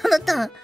かなたん、か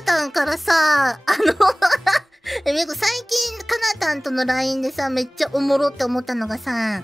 なたんからさ、あの え、みこ最近かなたんとの LINE でさ、めっちゃおもろって思ったのがさ、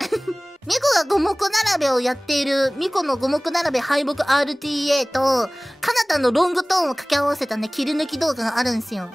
ミコが五目並べをやっている、ミコの五目並べ敗北 RTA と、かなたんのロングトーンを掛け合わせたね、切り抜き動画があるんすよ。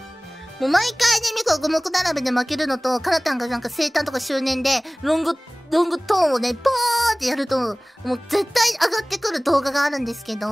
もう毎回ね、ミコが五目並べで負けるのと、かなたんがなんか生誕とか周年で、ロング、ロングトーンをね、ポーってやると、もう絶対上がってくる動画があるんですけど、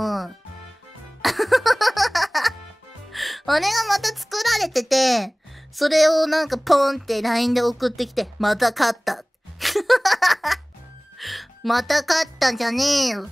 あれがまた作られてて、それをなんかポンって LINE で送ってきて、また勝った。また勝ったんじゃねえよ。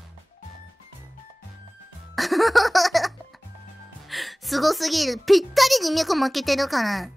すごすぎる。ぴったりにミコ負けてるから。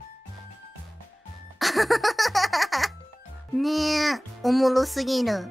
ねえ、おもろすぎる。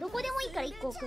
どこでもいいから1個置く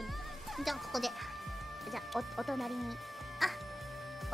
じゃあ、ここで。じゃあおお隣に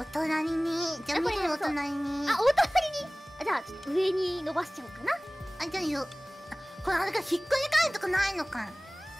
お隣に。じゃあ、あこれミコのお隣に。あお隣にあじゃあ上に伸ばしちゃおうかなあ、じゃあよ。あこれあれか、ひっくり返るとかないのか。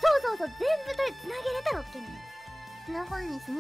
そうそうそう全部とつなげれたら OK なのなるほどですね。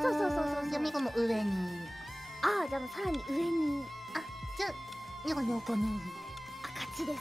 そうそうそうそうじゃあ、ミコも上に。ああじゃあもうさらに上にじゃあ、ミコ横に。あ勝ちです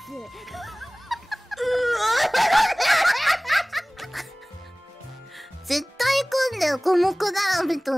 絶対来んだよ、五目並べと。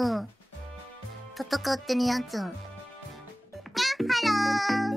戦ってるやつ。やっハロ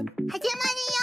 ー始まるよ